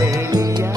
Rianku,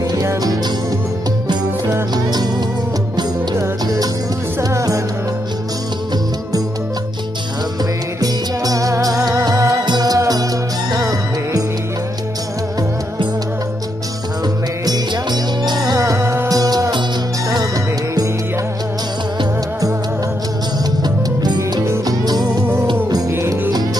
Rianku,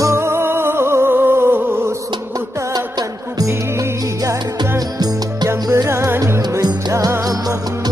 Oh, biarkan Yang berani menjamahmu.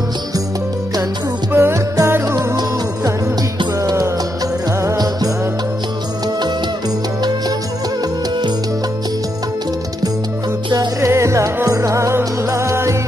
bela orang lain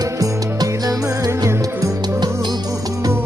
bila menyentuh tubuhmu.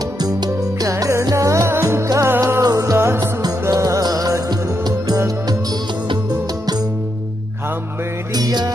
Karena engkau lah suka dukaku kamu dia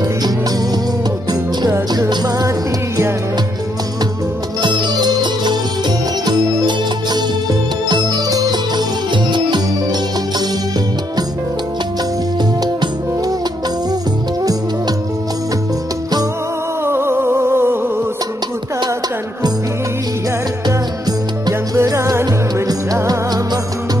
Menjamahmu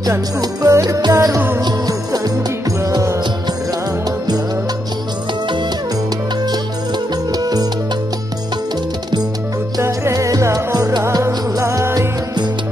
dan ku berjarakkan di barat. Ku tara orang lain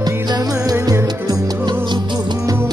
bila menyentuh tubuhmu,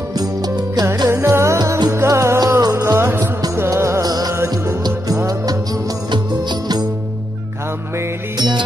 karena engkaulah suka duduk. Kamelia.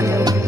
Amen.